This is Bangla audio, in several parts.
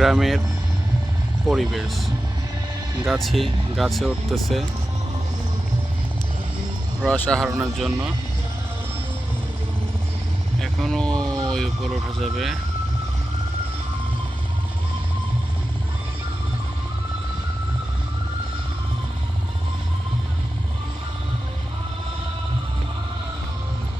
গ্রামের পরিবেশ। গাছি গাছে উঠতেছে। রস আহরণের জন্য। এখনও ওই উপর ওঠা যাবে।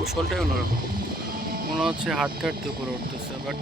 কৌশলটাই অন্যরকম। মনে হচ্ছে হাঁটতে হাঁটতে উপরে উঠতেছে বাট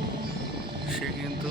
সে কিন্তু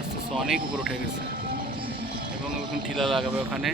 আস্তে আস্তে অনেক উপরে উঠে গেছে। এবং এখন টিলা লাগাবে ওখানে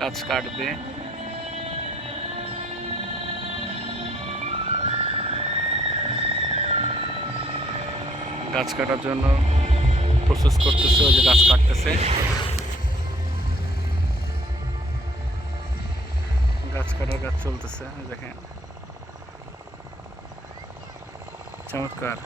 গাছ কাটবে। গাছ কাটার জন্য প্রসেস করতেছে, ওই যে গাছ কাটতেছে। গাছ কাটার গাছ চলতেছে, দেখেন। চমৎকার।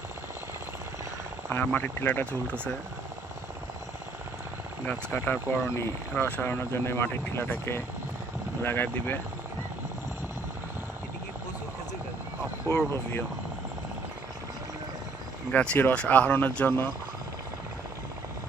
আর মাটির টিলাটা ঝুলতেছে। গাছ কাটার পর উনি রস আনানোর জন্য মাটির টিলাটাকে লাগাই দিবে। অপূর্ব গাছি রস আহরণের জন্য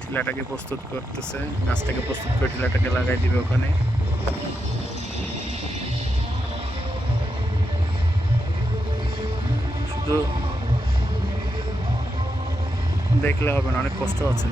টিলাটাকে প্রস্তুত করতেছে। গাছটাকে প্রস্তুত করে টিলাটাকে লাগাই দিবে ওখানে। শুধু দেখলে হবে না, অনেক কষ্ট আছে।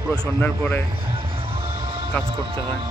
পুরো সন্ধ্যার পরে কাজ করতে হয়।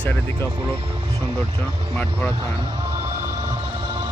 চারিদিকে অপরূপ সৌন্দর্য, মাঠ ভরা ধান,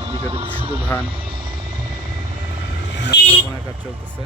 এদিকে শুধু ধান। কাজ চলতেছে।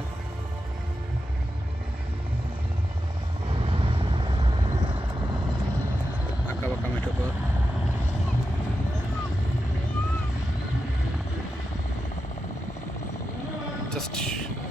জাস্ট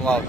ওয়াও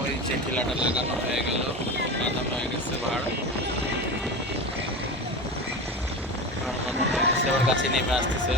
ওই যে ঠেলাটা লাগানো হয়ে গেল গাছে নেমে আসতেছে।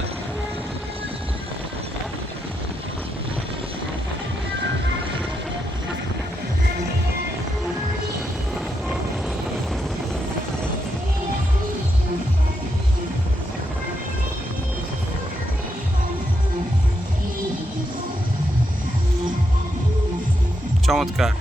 চমৎকার।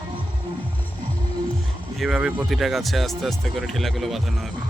এভাবে প্রতিটা গাছে আস্তে আস্তে করে ঠেলাগুলো বাঁধানো হবে।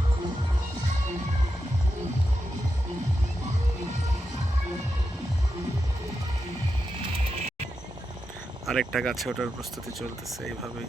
আরেকটা গাছে ওঠার প্রস্তুতি চলতেছে এইভাবেই।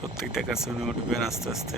প্রত্যেকটা গাছে উনি উঠবেন আস্তে আস্তে।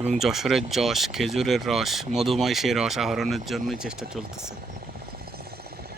এবং যশোরের যশ, খেজুরের রস মধুময় সেই রস আহরণের জন্যই চেষ্টা চলতেছে।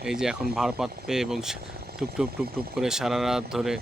এই যে এখন ভাড় পাতবে এবং সা- টুপ টুপ টুপ টুপ করে সারা রাত ধরে,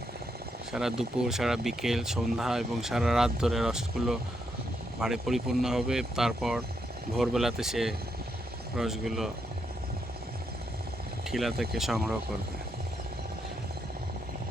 সারা দুপুর, সারা বিকেল, সন্ধ্যা এবং সারা রাত ধরে রসগুলো ভাড়ে পরিপূর্ণ হবে। তারপর ভোরবেলাতে সে রসগুলো ঠিলা থেকে সংগ্রহ করবে।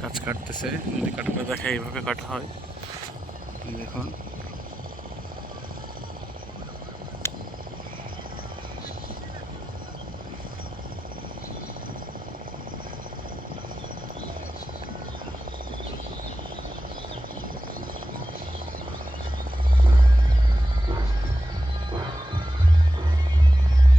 গাছ কাটতেছে যদি কাটাটা দেখা এইভাবে কাটা হয়। দেখুন।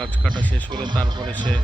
গাছ কাটা শেষ করে তারপরে সে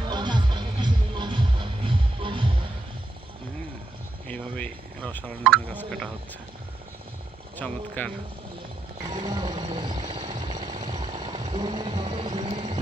এইভাবেই জন্য গাছ কাটা হচ্ছে। চমৎকার।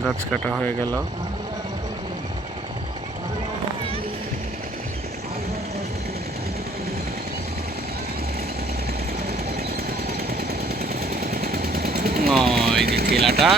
গাছ কাটা হয়ে গেল। ওই যে ঠেলাটা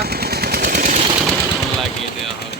লাগিয়ে দেওয়া হবে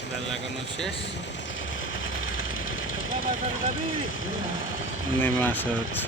ঠেলা লাগানো শেষ। নেমে আসা হচ্ছে।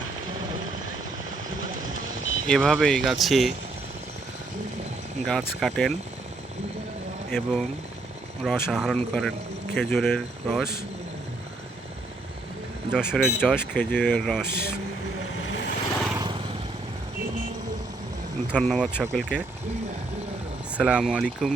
এভাবেই গাছে গাছ কাটেন এবং রস আহরণ করেন খেজুরের রস, যশোরের যশ খেজুরের রস। ধন্যবাদ সকলকে। সালামু আলাইকুম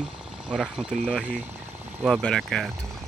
ওরহমতুল্লাহি wabarakatuh.